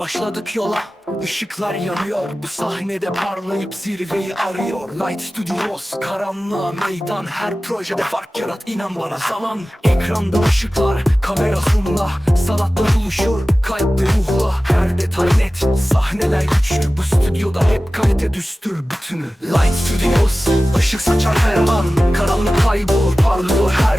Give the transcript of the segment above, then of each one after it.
Başladık yola, ışıklar yanıyor. Bu sahnede parlayıp zirveyi arıyor. Light Studios, karanlığa meydan. Her projede fark yarat inan bana. Zaman Ekranda ışıklar, kamera zoomla. Sanatla buluşur, kalp ve ruhla. Her detay net, sahneler güçlü. Bu stüdyoda hep kalite düstur bütünü. Light Studios, ışık saçar her an. Karanlık kaybolur, parlıyor her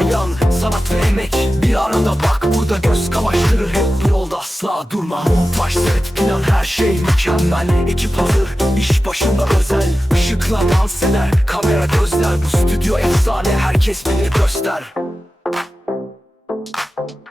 yan. Sanat ve emek bir arada bak. Burada göz kamaştırır hep yolda asla durma. Montaj, set, plan her şey mükemmel. Ekip hazır, iş başında özel. Işıkla dans eder, kamera gözler. Bu stüdyo efsane, herkes bilir göster.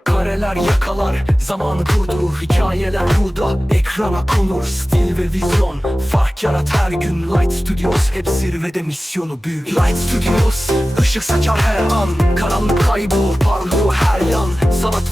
Kareler yakalar, zamanı durdurur. Hikayeler burada, ekrana konur. Stil ve vizyon, fark yarat her gün. Light Studios hep zirvede misyonu büyük. Light Studios, ışık saçar her an. Karanlık kaybolur, parlıyor her yan. Sanat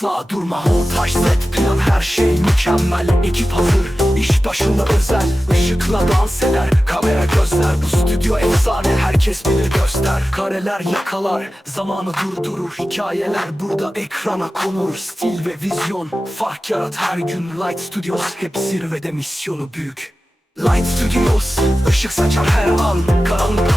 asla durma. Montaj, set, plan her şey mükemmel. Ekip hazır, iş başında özel. Işıkla dans eder, kamera gözler. Bu stüdyo efsane, herkes bilir göster. Kareler yakalar, zamanı durdurur. Hikayeler burada ekrana konur. Stil ve vizyon, fark yarat. Her gün Light Studios hep zirvede misyonu büyük. Light Studios, ışık saçar her an. Karanlık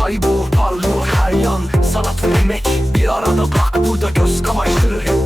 kaybolur, parlıyor her yan. Sanat ve emek bir arada bak Burada göz kamaştırır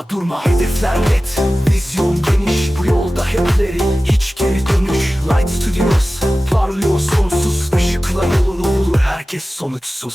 asla durma Hedefler net, vizyon geniş Bu yolda hepleri, hiç geri dönüş Light Studios, parlıyor sonsuz Işıkla yolunu bulur herkes sonuçsuz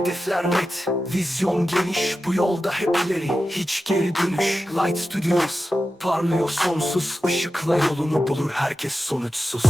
Hedefler net, vizyon geniş. Bu yolda hep ileri, hiç geri dönüş. Light Studios, parlıyor sonsuz. Işıkla yolunu bulur herkes sonuçsuz